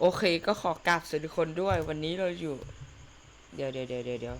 โอเคก็ขอกราบสวัสดีคนด้วยวันนี้เราอยู่ เดี๋ยวเดี๋ยวเดี๋ยวเดี๋ยว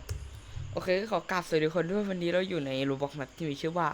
โอเคก็ขอกราบสวัสดีคนด้วยวันนี้เราอยู่ในรูบอกแมปที่มีชื่อว่า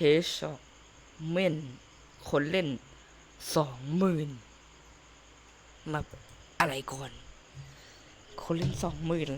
h e s h o t m e n คนเล่นสองหมื่นมาอะไรก่อน คนเล่นสองหมื่น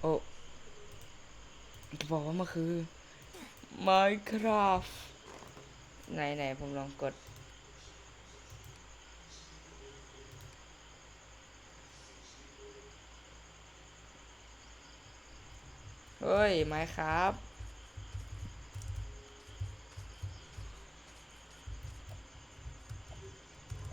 โอ้จะบอกว่ามันคือ Minecraft ไหนไหนผมลองกด ฮ้ยไม้ครับ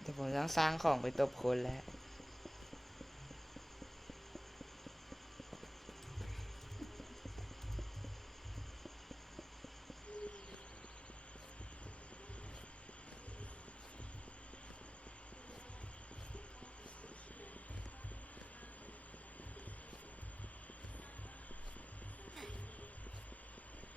เดี๋ยวผมต้องสร้างของไปตบคนแล้ว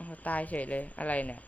อ้าวตายเฉยเลย อะไรเนี่ย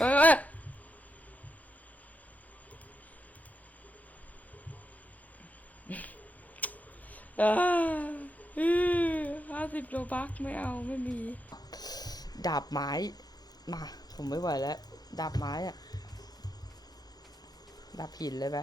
เอ้ยเอ้ยห้าสิบโลบักไม่เอาไม่มี ดาบไม้ มา ผมไม่ไหวแล้ว ดาบไม้อะดาบหินเลยไป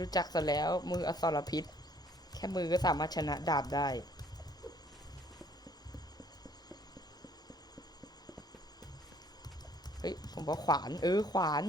รู้จักซะแล้ว มืออสรพิษ แค่มือก็สามารถชนะดาบได้ เฮ้ย ผมว่าขวาน เออ ขวาน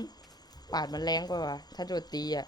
ปาดมันแรงกว่า ถ้าโดนตีอะ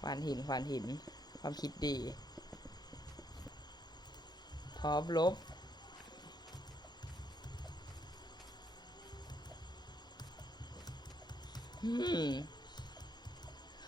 ขวานหิน ขวานหิน ความคิดดี พร้อมลบ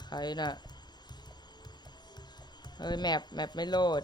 ใครน่ะ เฮ้ย แมปแมปไม่โหลด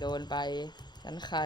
โดนไปนั้นใคร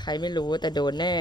ใครไม่รู้แต่โดนแน่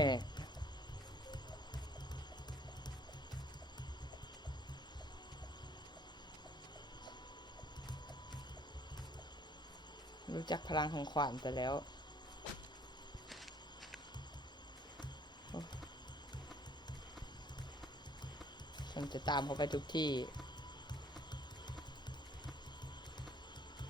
รู้จักพลังของขวานไปแล้วโอ้ผมจะตามเขาไปทุกที่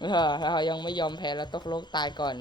เออถ้าเขายังไม่ยอมแพ้แล้วตกโลกตายก่อน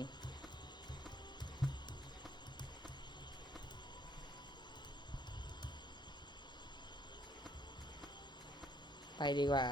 ไปดีกว่า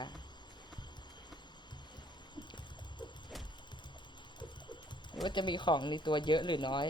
ว่าจะมีของในตัวเยอะหรือน้อย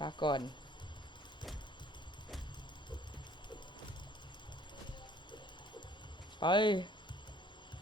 ลาก่อนไป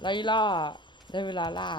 ไล่ล่า ได้เวลาล่า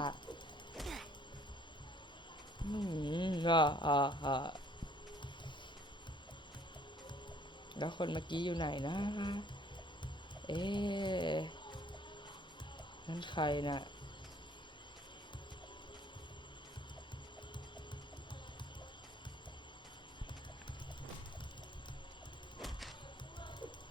อืมอ่าอ่าอ่าแล้วคนเมื่อกี้อยู่ไหนนะ เอ๊นั่นใครน่ะ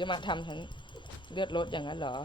จะมาทำฉันเลือดลดอย่างนั้นเหรอ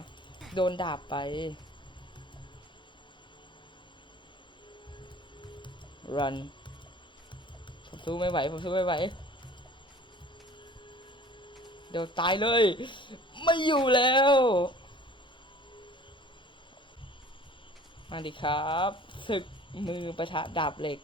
โดนดาบไป run ผมสู้ไม่ไหว ผมสู้ไม่ไหว เดี๋ยวตายเลย ไม่อยู่แล้ว มาดิครับศึกมือประทะดาบเหล็ก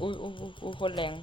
อุ้อุ้ยอุ้ยอุ้ยคนแรง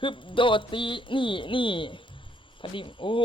ฮึบโดดตีนี่นี่พอดีโอ้โห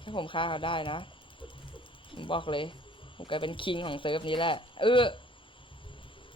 ถ้าผมฆ่าเขาได้นะผมบอกเลย ผมกลายเป็นคิงของเซิร์ฟนี้แหละ เออ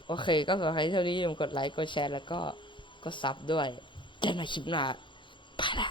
โอเค ก็ขอให้เท่านี้อย่าลืมกดไลค์ กดแชร์ แล้วก็กดซับด้วยเจอกันใหม่คลิปหน้าไปละ